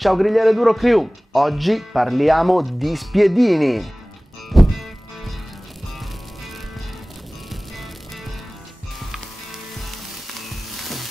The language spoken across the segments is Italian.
Ciao Grigliere Duro Crew, oggi parliamo di spiedini. Anche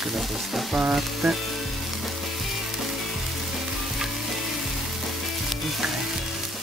da questa parte.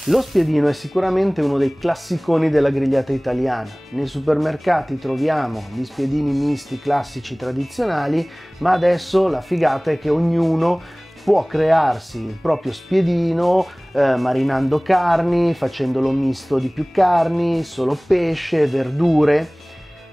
Lo spiedino è sicuramente uno dei classiconi della grigliata italiana. Nei supermercati troviamo gli spiedini misti classici tradizionali, ma adesso la figata è che ognuno può crearsi il proprio spiedino eh, marinando carni, facendolo misto di più carni, solo pesce, verdure.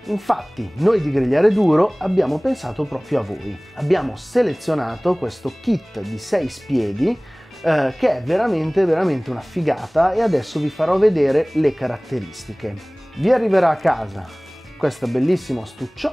Infatti, noi di Grigliare Duro abbiamo pensato proprio a voi. Abbiamo selezionato questo kit di 6 spiedi eh, che è veramente veramente una figata e adesso vi farò vedere le caratteristiche. Vi arriverà a casa questo bellissimo astuccio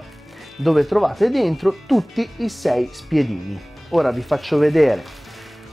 dove trovate dentro tutti i sei spiedini. Ora vi faccio vedere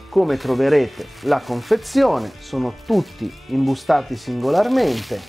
come troverete la confezione, sono tutti imbustati singolarmente.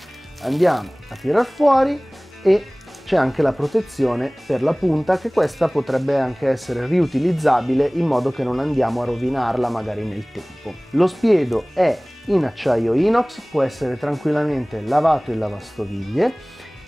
Andiamo a tirar fuori e c'è anche la protezione per la punta che questa potrebbe anche essere riutilizzabile in modo che non andiamo a rovinarla magari nel tempo. Lo spiedo è in acciaio inox, può essere tranquillamente lavato in lavastoviglie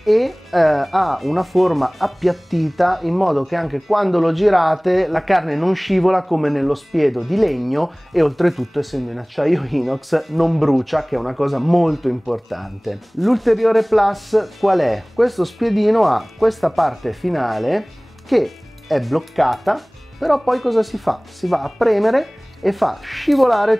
e eh, ha una forma appiattita in modo che anche quando lo girate la carne non scivola come nello spiedo di legno e oltretutto essendo in acciaio inox non brucia che è una cosa molto importante. L'ulteriore plus qual è? Questo spiedino ha questa parte finale che è bloccata però poi cosa si fa? Si va a premere e fa scivolare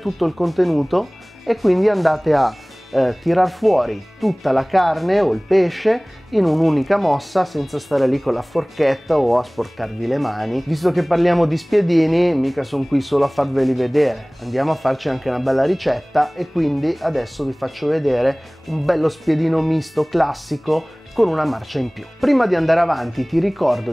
tutto il contenuto e quindi andate a eh, tirar fuori tutta la carne o il pesce in un'unica mossa senza stare lì con la forchetta o a sporcarvi le mani. Visto che parliamo di spiedini, mica sono qui solo a farveli vedere, andiamo a farci anche una bella ricetta e quindi adesso vi faccio vedere un bello spiedino misto classico con una marcia in più. Prima di andare avanti ti ricordo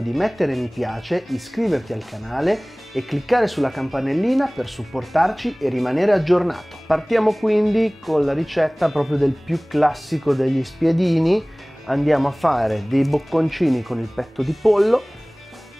di mettere mi piace, iscriverti al canale e cliccare sulla campanellina per supportarci e rimanere aggiornato. Partiamo quindi con la ricetta proprio del più classico degli spiedini. Andiamo a fare dei bocconcini con il petto di pollo,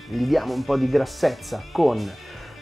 gli diamo un po' di grassezza con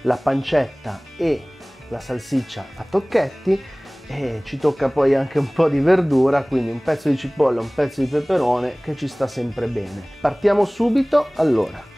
la pancetta e la salsiccia a tocchetti e ci tocca poi anche un po' di verdura, quindi un pezzo di cipolla, un pezzo di peperone che ci sta sempre bene. Partiamo subito, allora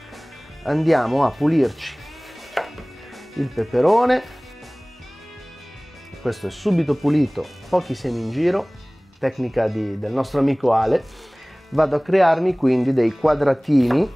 andiamo a pulirci il peperone, questo è subito pulito, pochi semi in giro, tecnica di, del nostro amico Ale, vado a crearmi quindi dei quadratini,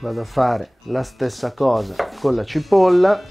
vado a fare la stessa cosa con la cipolla,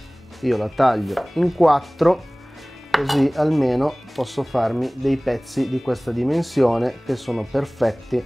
io la taglio in quattro, così almeno posso farmi dei pezzi di questa dimensione che sono perfetti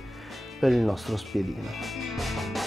per il nostro spiedino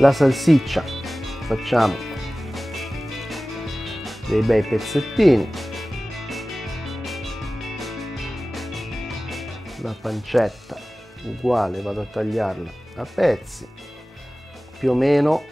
la salsiccia. Facciamo dei bei pezzettini. La pancetta uguale vado a tagliarla a pezzi. Più o meno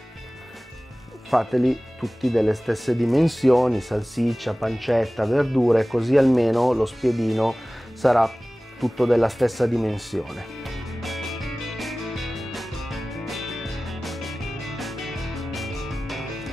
fateli tutti delle stesse dimensioni salsiccia pancetta verdure così almeno lo spiedino sarà tutto della stessa dimensione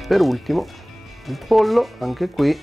per ultimo il pollo anche qui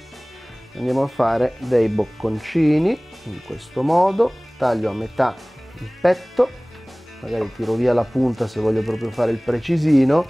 andiamo a fare dei bocconcini in questo modo. Taglio a metà il petto magari tiro via la punta se voglio proprio fare il precisino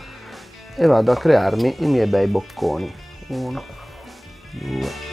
e vado a crearmi i miei bei bocconi. Uno due.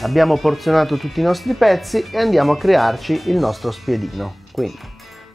Abbiamo porzionato tutti i nostri pezzi e andiamo a crearci il nostro spiedino. Quindi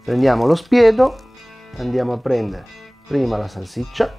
prendiamo lo spiedo andiamo a prendere prima la salsiccia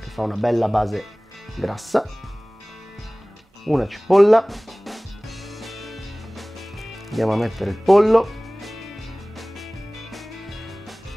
che fa una bella base grassa. Una cipolla. Andiamo a mettere il pollo.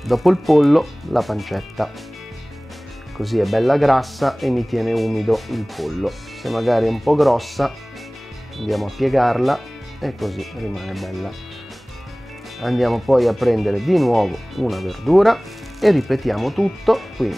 Dopo il pollo la pancetta. Così è bella grassa e mi tiene umido il pollo. Se magari è un po' grossa andiamo a piegarla e così rimane bella. Andiamo poi a prendere di nuovo una verdura e ripetiamo tutto quindi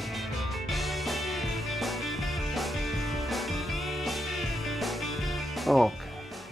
ok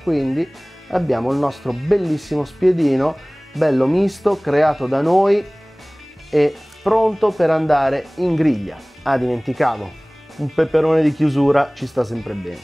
quindi abbiamo il nostro bellissimo spiedino bello misto creato da noi è pronto per andare in griglia. Ah, dimenticavo, un peperone di chiusura ci sta sempre bene.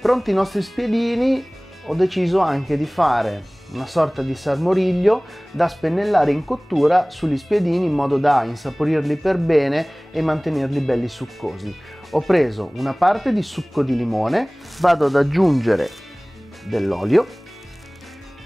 Pronti i nostri spiedini, ho deciso anche di fare una sorta di salmoriglio da spennellare in cottura sugli spiedini in modo da insaporirli per bene e mantenerli belli succosi. Ho preso una parte di succo di limone, vado ad aggiungere dell'olio,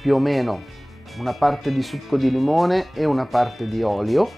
più o meno una parte di succo di limone e una parte di olio.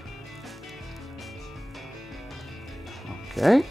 Ok.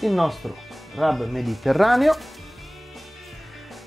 Il nostro rub mediterraneo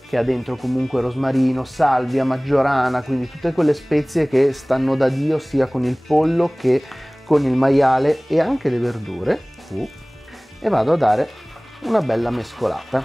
che ha dentro comunque rosmarino, salvia, maggiorana, quindi tutte quelle spezie che stanno da Dio sia con il pollo che con il maiale e anche le verdure. Uh, e vado a dare una bella mescolata.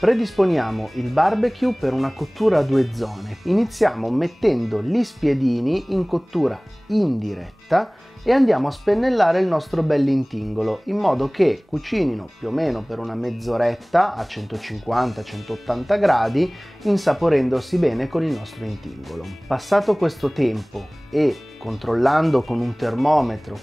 Predisponiamo il barbecue per una cottura a due zone. Iniziamo mettendo gli spiedini in cottura indiretta e andiamo a spennellare il nostro bell'intingolo in modo che cucinino più o meno per una mezz'oretta a 150-180 gradi insaporendosi bene con il nostro intingolo. Passato questo tempo e controllando con un termometro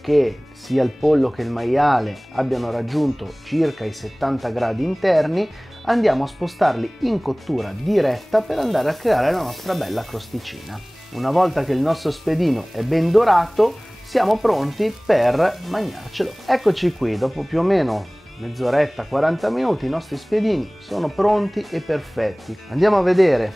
che sia il pollo che il maiale abbiano raggiunto circa i 70 gradi interni andiamo a spostarli in cottura diretta per andare a creare la nostra bella crosticina. Una volta che il nostro spedino è ben dorato siamo pronti per mangiarcelo. Eccoci qui, dopo più o meno mezz'oretta, 40 minuti, i nostri spiedini sono pronti e perfetti. Andiamo a vedere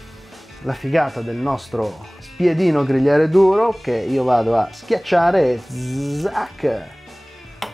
la figata del nostro spiedino grigliare duro che io vado a schiacciare e zac!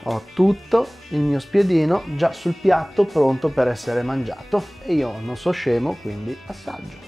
Ho tutto il mio spiedino già sul piatto pronto per essere mangiato e io non so scemo quindi assaggio.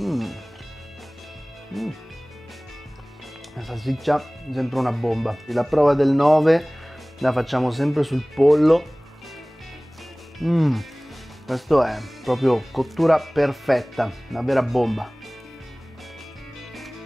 Mm. Mm la salsiccia sempre una bomba. La prova del 9 la facciamo sempre sul pollo. Mmm, questo è proprio cottura perfetta, una vera bomba.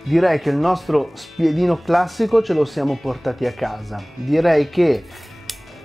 Direi che il nostro spiedino classico ce lo siamo portati a casa. Direi che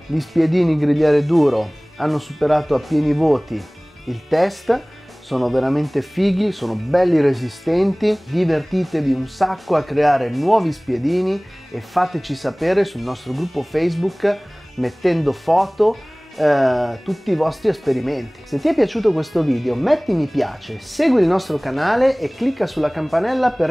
gli spiedini grigliare duro hanno superato a pieni voti il test sono veramente fighi, sono belli resistenti, divertitevi un sacco a creare nuovi spiedini e fateci sapere sul nostro gruppo Facebook mettendo foto eh, tutti i vostri esperimenti. Se ti è piaciuto questo video metti mi piace, segui il nostro canale e clicca sulla campanella per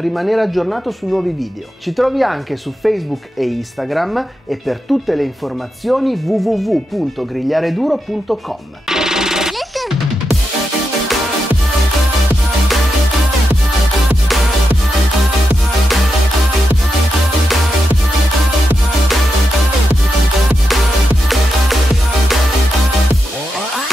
rimanere aggiornato su nuovi video. Ci trovi anche su Facebook e Instagram e per tutte le informazioni www.grigliareduro.com.